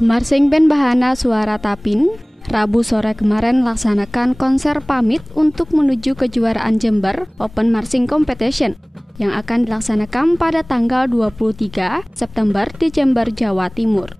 Marsing Band Bahana Suara Tapin Rabu sore kemarin laksanakan konser pamit untuk menuju kejuaraan Jember Open Marching Competition yang akan dilaksanakan pada tanggal 23 September di Jember, Jawa Timur.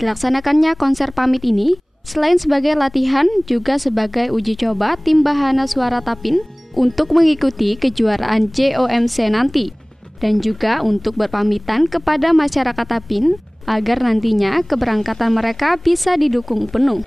Dilaksanakannya konser pamit ini selain sebagai latihan juga sebagai uji coba tim Bahana Suara Tapin untuk mengikuti kejuaraan JOMC nanti dan juga untuk berpamitan kepada masyarakat Tapin agar nantinya keberangkatan mereka bisa didukung penuh.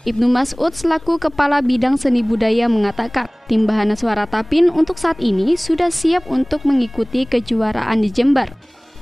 Ibnu Mas'ud selaku Kepala Bidang Seni Budaya mengatakan, tim Bahana Suara Tapin untuk saat ini sudah siap untuk mengikuti kejuaraan di Jember.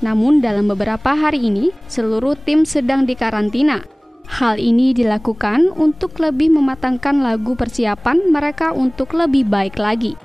Namun dalam beberapa hari ini, seluruh tim sedang dikarantina. Hal ini dilakukan untuk lebih mematangkan lagu persiapan mereka untuk lebih baik lagi.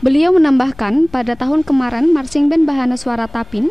Beliau menambahkan, pada tahun kemarin Marching Band Bahana Suara Tapin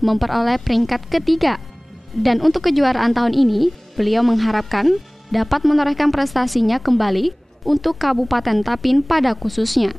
memperoleh peringkat ketiga. Dan untuk kejuaraan tahun ini, beliau mengharapkan dapat menorehkan prestasinya kembali untuk Kabupaten Tapin pada khususnya.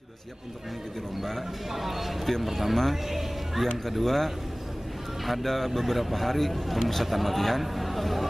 Sudah siap untuk mengikuti lomba, itu yang pertama. Yang kedua, ada beberapa hari pemusatan latihan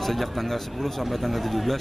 sejak tanggal 10 sampai tanggal 17.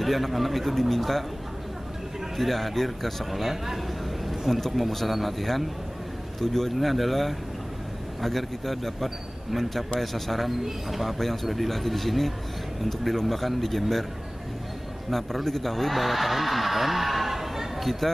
Jadi anak-anak itu diminta tidak hadir ke sekolah untuk pemusatan latihan. Tujuannya adalah agar kita dapat mencapai sasaran apa-apa yang sudah dilatih di sini untuk dilombakan di Jember. Nah, perlu diketahui bahwa tahun kemarin kita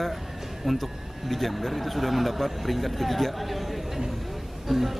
untuk di Jember itu sudah mendapat peringkat ketiga.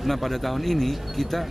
Nah, pada tahun ini kita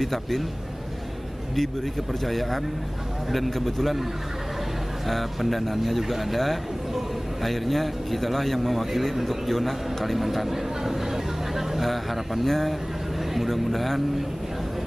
di Tapin diberi kepercayaan dan kebetulan uh, pendanaannya juga ada. Akhirnya kitalah yang mewakili untuk zona Kalimantan uh, harapannya mudah-mudahan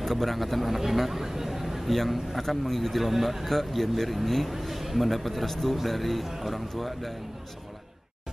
keberangkatan anak-anak yang akan mengikuti lomba ke Jember ini mendapat restu dari orang tua dan sekolah.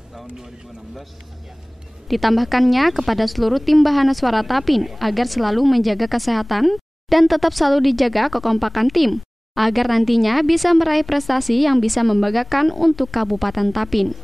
Tahun 2016 Ditambahkannya kepada seluruh tim Bahana Suara Tapin agar selalu menjaga kesehatan dan tetap selalu dijaga kekompakan tim agar nantinya bisa meraih prestasi yang bisa membanggakan untuk Kabupaten Tapin.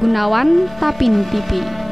Gunawan Tapin TV